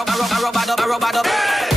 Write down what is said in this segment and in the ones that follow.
rub, I rub, I rub, I rub, I rub, I rub.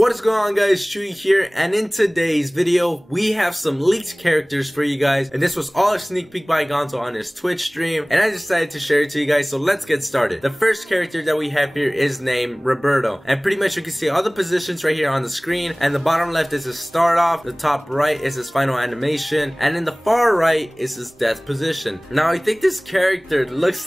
What is going on guys, Chewy here, and in today's video, we have some leaked characters for you guys, and this was all a sneak peek by Gonzo on his Twitch stream, and I decided to share it to you guys, so let's get started. The first character that we have here is named Roberto, and pretty much you can see all the positions right here on the screen, and the bottom left is his start off, the top right is his final animation, and in the far right is his death position. Now I think this character looks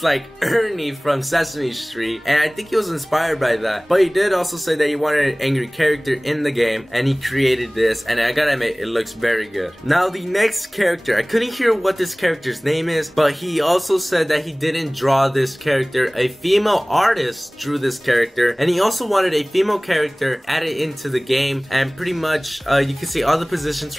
like Ernie from Sesame Street, and I think he was inspired by that, but he did also say that he wanted an angry character character in the game and he created this and I gotta admit it looks very good. Now the next character, I couldn't hear what this character's name is but he also said that he didn't draw this character. A female artist drew this character and he also wanted a female character added into the game and pretty much uh, you can see all the positions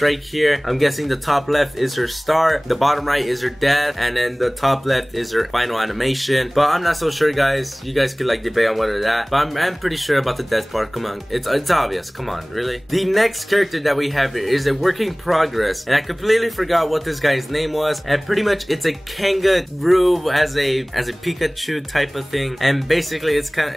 right here. I'm guessing the top left is her start, the bottom right is her death and then the top left is her final animation but I'm not so sure guys. You guys could like debate on whether that but I'm, I'm pretty sure about the death part. Come on. It's, it's obvious obvious. Come on, really? The next character that we have here is a working progress, and I completely forgot what this guy's name was. And pretty much, it's a kangaroo as a as a Pikachu type of thing. And basically, it's kind of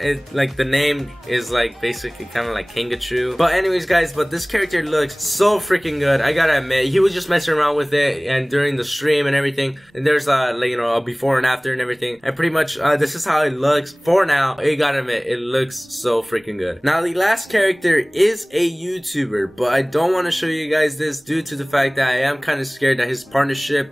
it, like the name is like basically kind of like Kangachu. But anyways, guys, but this character looks so freaking good. I gotta admit, he was just messing around with it, and during the stream and everything. And there's a like, you know a before and after and everything. And pretty much, uh, this is how it looks for now. I gotta admit, it looks so freaking good. Now, the last character is a YouTuber, but I don't want to show you guys this due to the fact that I am kind of scared that his partnership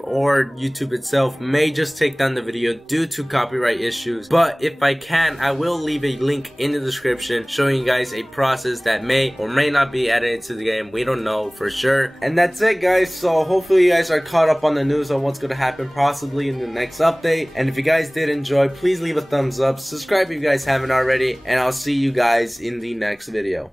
or YouTube itself may just take down the video due to copyright issues. But if I can, I will leave a link in the description showing you guys a process that may or may not be added to the game. We don't know for sure. And that's it guys, so hopefully you guys are caught up on the news on what's going to happen possibly in the next update. And if you guys did enjoy, please leave a thumbs up, subscribe if you guys haven't already, and I'll see you guys in the next video.